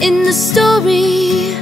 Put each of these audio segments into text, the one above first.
In the story,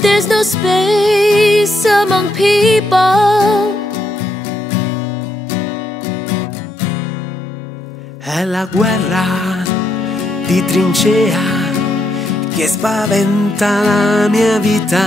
there's no space among people. È la guerra di trincea che spaventa la mia vita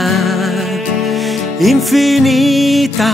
infinita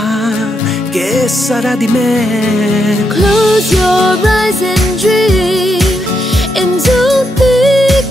che sarà di me. Close your eyes and dream,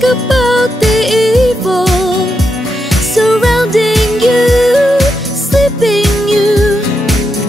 about the evil surrounding you, sleeping you.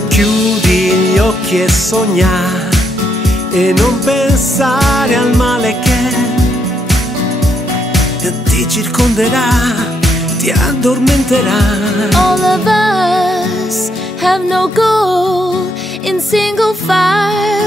Chiudi gli occhi e sogna e non pensare al male che ti circonderà, ti addormenterà. All of us have no goal in single file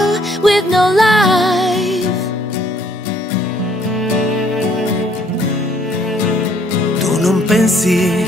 pensi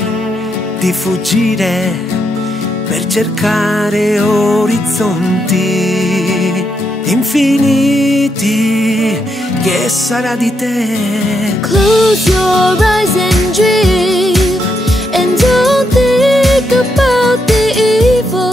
di fuggire per cercare orizzonti infiniti che sarà di te. Close your eyes and dream, and don't think about the evil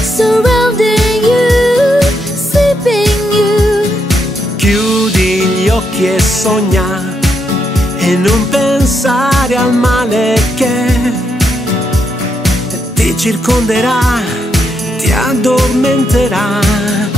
surrounding you, sleeping you. Chiudi gli occhi e sogna e non pensare al male che ti circonderà, ti addormenterà.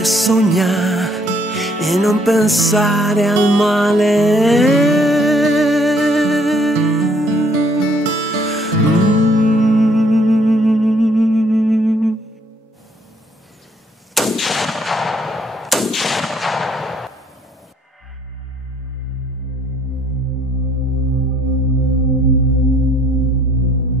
E sogna e non pensare al male.